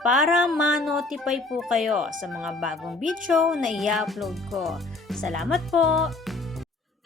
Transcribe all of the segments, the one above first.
para ma-notify po kayo sa mga bagong video na i-upload ko. Salamat po!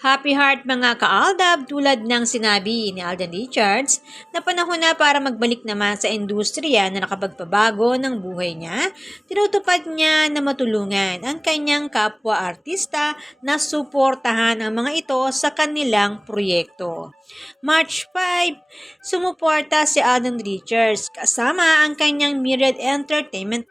Happy heart mga ka-Aldab tulad ng sinabi ni Alden Richards na panahon na para magbalik naman sa industriya na nakapagpabago ng buhay niya, tinutupad niya na matulungan ang kanyang kapwa-artista na suportahan ang mga ito sa kanilang proyekto. March 5, sumuporta si Alden Richards kasama ang kanyang Myriad Entertainment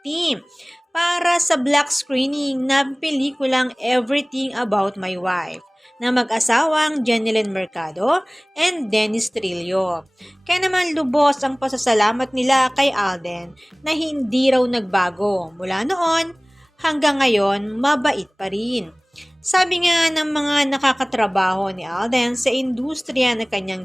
team para sa black screening ng pelikulang Everything About My Wife na mag-asawang Jeneline Mercado and Dennis Trillo. Kaya naman lubos ang pasasalamat nila kay Alden na hindi raw nagbago mula noon hanggang ngayon mabait pa rin. Sabi nga ng mga nakakatrabaho ni Alden sa industriya na kanyang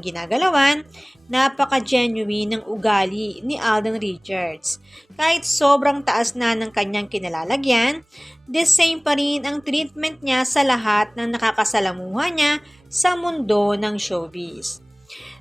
ginagalawan, napaka-genuine ng ugali ni Alden Richards. Kahit sobrang taas na ng kanyang kinalalagyan, the same pa rin ang treatment niya sa lahat ng nakakasalamuha niya sa mundo ng showbiz.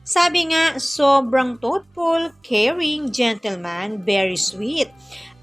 Sabi nga, sobrang thoughtful, caring, gentleman, very sweet,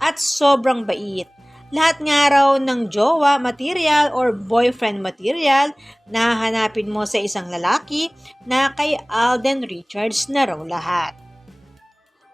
at sobrang bait. Lahat nga raw ng jowa material or boyfriend material na hanapin mo sa isang lalaki na kay Alden Richards na raw lahat.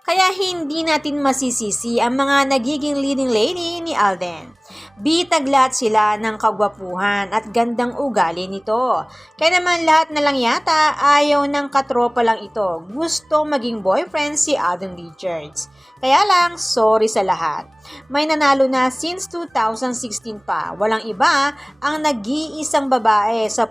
Kaya hindi natin masisisi ang mga nagiging leading lady ni Alden. Bitag lahat sila ng kagwapuhan at gandang ugali nito. Kaya naman lahat na lang yata ayaw ng katropa lang ito. Gusto maging boyfriend si Alden Richards. Kaya lang, sorry sa lahat. May nanalo na since 2016 pa. Walang iba ang nag-iisang babae sa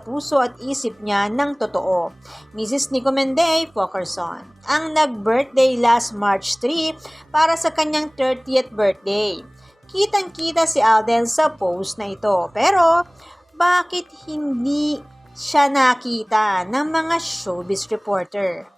puso at isip niya ng totoo. Mrs. Nico Mendey Fokerson. Ang nag-birthday last March 3 para sa kanyang 30th birthday. Kitang-kita si Alden sa post na ito. Pero, bakit hindi siya nakita ng mga showbiz reporter?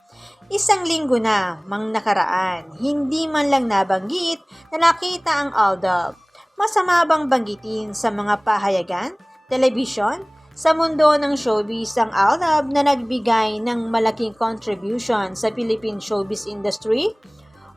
Isang linggo na, mang nakaraan, hindi man lang nabanggit na nakita ang Aldab. Masama bang banggitin sa mga pahayagan, telebisyon, sa mundo ng showbiz ang Aldab na nagbigay ng malaking contribution sa Philippine showbiz industry?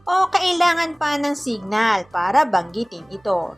O kailangan pa ng signal para banggitin ito?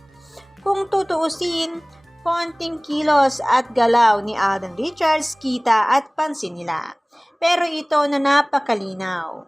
Kung tutuusin, konting kilos at galaw ni Alden Richards kita at pansin nila. Pero ito na napakalinaw.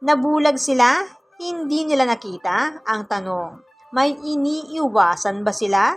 Nabulag sila? Hindi nila nakita? Ang tanong, may iniiwasan ba sila?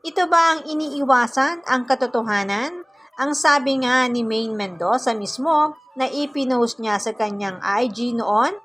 Ito ba ang iniiwasan ang katotohanan? Ang sabi nga ni Maine Mendoza mismo na ipinost niya sa kanyang IG noon,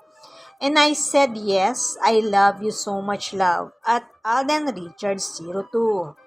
And I said yes, I love you so much love at Alden Richards 02.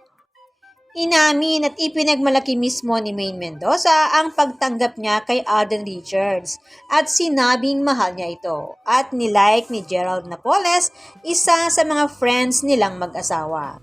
Inamin at ipinagmalaki mismo ni Maine Mendoza ang pagtanggap niya kay Alden Richards at sinabing mahal niya ito at nilike ni Gerald Napoles, isa sa mga friends nilang mag-asawa.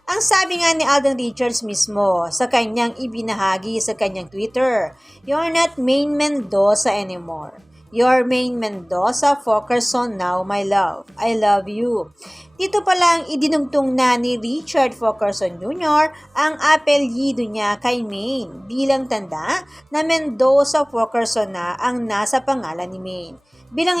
Ang sabi nga ni Alden Richards mismo sa kanyang ibinahagi sa kanyang Twitter, You're not Maine Mendoza anymore. Your main Mendoza Fokerson now, my love. I love you. Dito pa lang idinugtong na ni Richard Fokerson Jr. ang apelyido niya kay Maine bilang tanda na Mendoza Fokerson na ang nasa pangalan ni Maine bilang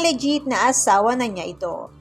legit na asawa na niya ito.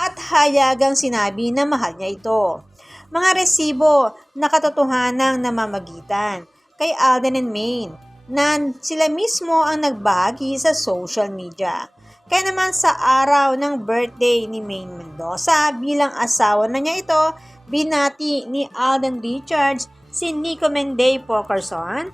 At hayagang sinabi na mahal niya ito. Mga resibo na katotohanang namamagitan kay Alden and Maine na sila mismo ang nagbahagi sa social media. Kaya naman sa araw ng birthday ni Maine Mendoza bilang asawa na niya ito, binati ni Alden Richards si Nico Mendey Pokerson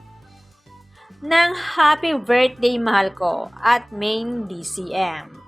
ng Happy Birthday Mahal Ko at Maine DCM.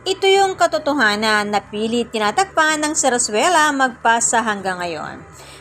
Ito yung katotohanan na pilit tinatakpan ng Sarasuela magpasa hanggang ngayon.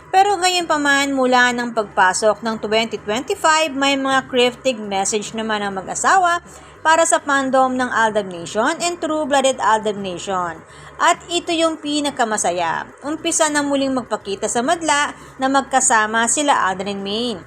Pero ngayon pa man, mula ng pagpasok ng 2025, may mga cryptic message naman ang mag-asawa para sa fandom ng Aldab Nation and True-Blooded Aldab Nation. At ito yung pinakamasaya. Umpisa na muling magpakita sa madla na magkasama sila Aldrin Main.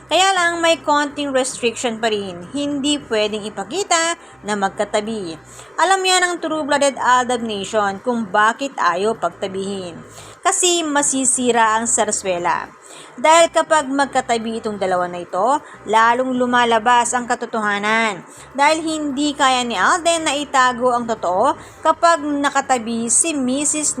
Kaya lang may konting restriction pa rin. Hindi pwedeng ipakita na magkatabi. Alam yan ng True-Blooded Aldab Nation kung bakit ayaw pagtabihin. Kasi masisira ang sarswela. Dahil kapag magkatabi itong dalawa na ito, lalong lumalabas ang katotohanan. Dahil hindi kaya ni Alden na itago ang totoo kapag nakatabi si Mrs.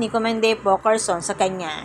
Nicomende Pokerson sa kanya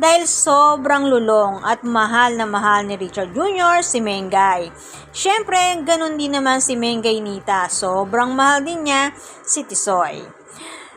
dahil sobrang lulong at mahal na mahal ni Richard Jr. si Mengay. Siyempre, ganun din naman si Mengay Nita. Sobrang mahal din niya si Tisoy.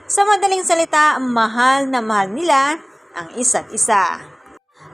Sa madaling salita, mahal na mahal nila ang isa't isa.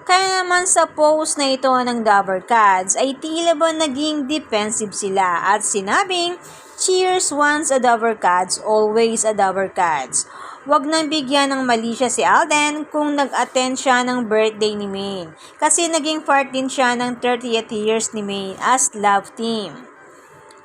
Kaya naman sa post na ito ng Dabber Cats ay tila ba naging defensive sila at sinabing, Cheers once a Dabber Cats, always a Dabber Cats. Huwag nang bigyan ng mali siya si Alden kung nag-attend siya ng birthday ni Maine. Kasi naging part din siya ng 30th years ni Maine as love team.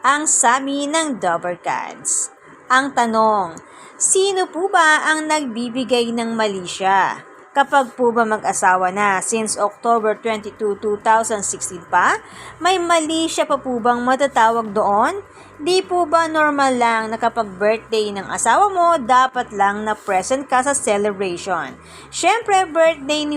Ang sabi ng Dobber Cats. Ang tanong, sino po ba ang nagbibigay ng mali siya? Kapag po ba mag-asawa na since October 22, 2016 pa, may mali siya pa po bang matatawag doon? Di po ba normal lang na kapag birthday ng asawa mo, dapat lang na present ka sa celebration? Siyempre, birthday ni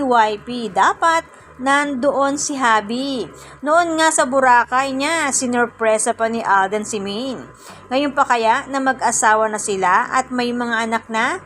YP, dapat nandoon si Habi. Noon nga sa Boracay niya, sinurpresa pa ni Alden si Maine. Ngayon pa kaya na mag-asawa na sila at may mga anak na?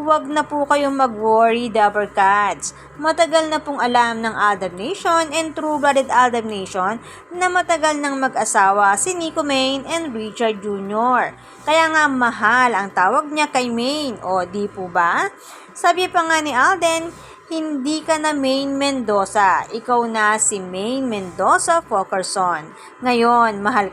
Huwag na po kayong mag-worry, Dabber Cats. Matagal na pong alam ng Aldab Nation and True-Blooded Aldab Nation na matagal nang mag-asawa si Nico Main and Richard Jr. Kaya nga mahal ang tawag niya kay Main, o di po ba? Sabi pa nga ni Alden, hindi ka na Main Mendoza. Ikaw na si Main Mendoza Fokerson. Ngayon, mahal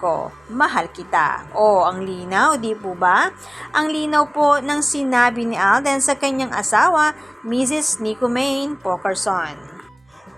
ko, mahal kita. O, ang linaw, di po ba? Ang linaw po ng sinabi ni Alden sa kanyang asawa, Mrs. Nico Main Fokerson.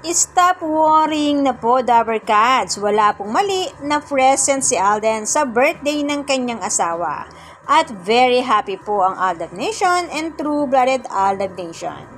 Stop worrying na po, Dabber Cats. Wala pong mali na present si Alden sa birthday ng kanyang asawa. At very happy po ang Aldab Nation and true-blooded Aldab Nation.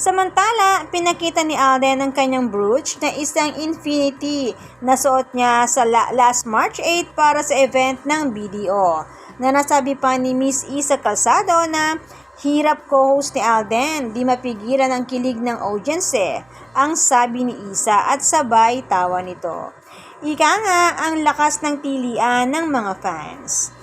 Samantala, pinakita ni Alden ang kanyang brooch na isang infinity na suot niya sa la- last March 8 para sa event ng BDO. Na nasabi pa ni Miss Isa Calzado na hirap co-host ni Alden, di mapigilan ang kilig ng audience eh, ang sabi ni Isa at sabay tawa nito. Ika nga ang lakas ng tilian ng mga fans.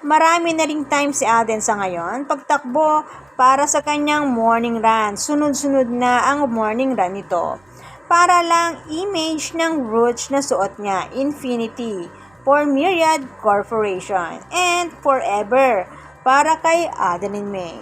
Marami na ring time si Alden sa ngayon pagtakbo para sa kanyang morning run. Sunod-sunod na ang morning run nito. Para lang image ng brooch na suot niya, Infinity, for Myriad Corporation, and Forever, para kay Adeline May.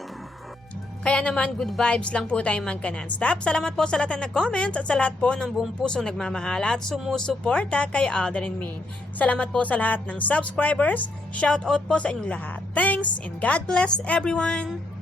Kaya naman, good vibes lang po tayo magka non-stop. Salamat po sa lahat na nag-comments at sa lahat po ng buong pusong nagmamahal at sumusuporta kay Alden and Main. Salamat po sa lahat ng subscribers. Shout out po sa inyong lahat. Thanks and God bless everyone!